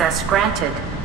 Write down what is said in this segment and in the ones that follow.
Access granted.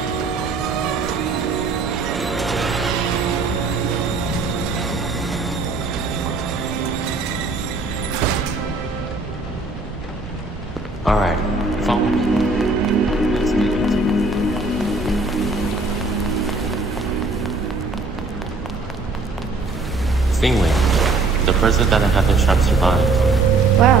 Person that I had trap survived. Wow,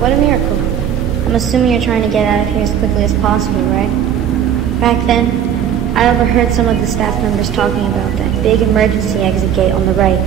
what a miracle. I'm assuming you're trying to get out of here as quickly as possible, right? Back then, I overheard some of the staff members talking about that big emergency exit gate on the right.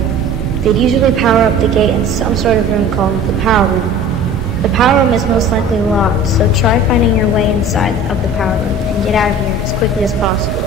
They'd usually power up the gate in some sort of room called the power room. The power room is most likely locked, so try finding your way inside of the power room and get out of here as quickly as possible.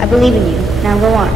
I believe in you. Now go on.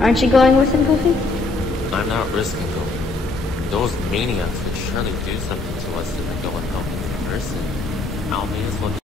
Aren't you going with him, Puffy? I'm not risking going. Those maniacs would surely do something to us if we go and help in person. I'll may as well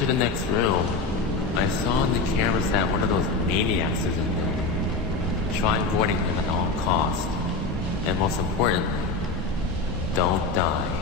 enter the next room, I saw on the cameras that one of those maniacs is in there. Try avoiding him at all costs. And most importantly, don't die.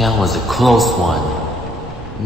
That was a close one.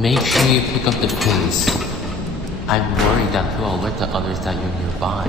Make sure you pick up the pace. I'm worried that he'll alert the others that you're nearby.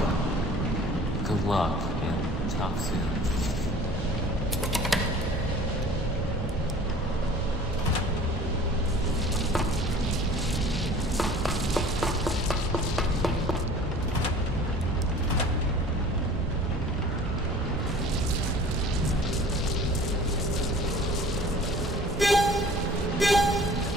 Good luck, and talk soon.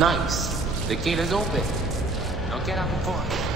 Nice. The gate is open. Now get out fun.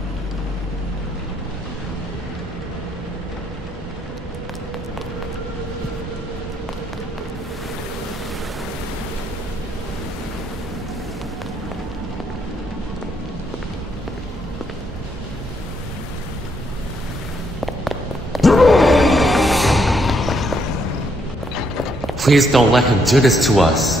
Please don't let him do this to us.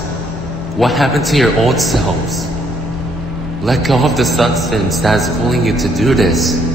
What happened to your old selves? Let go of the substance that is pulling you to do this.